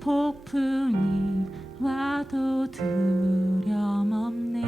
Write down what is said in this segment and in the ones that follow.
폭풍이 와도 두려움 없네.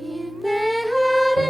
인내하리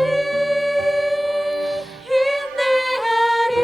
인내하리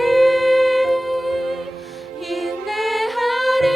인내하리.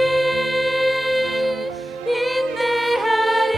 인내하리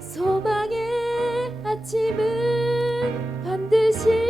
소망의 아침은 반드시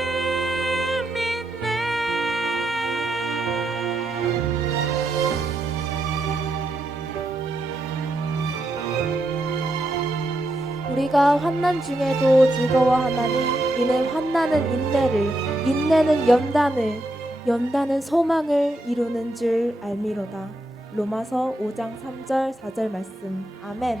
우리가 환난 중에도 즐거워하나니 이는 환난은 인내를 인내는 연단을 연단은 소망을 이루는 줄 알미로다. 로마서 5장 3절 4절 말씀. 아멘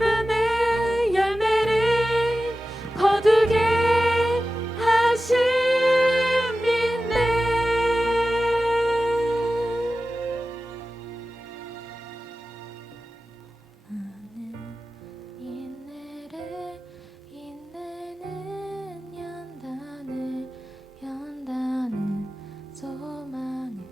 Keep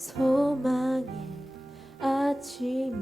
소망의 아침은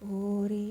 우리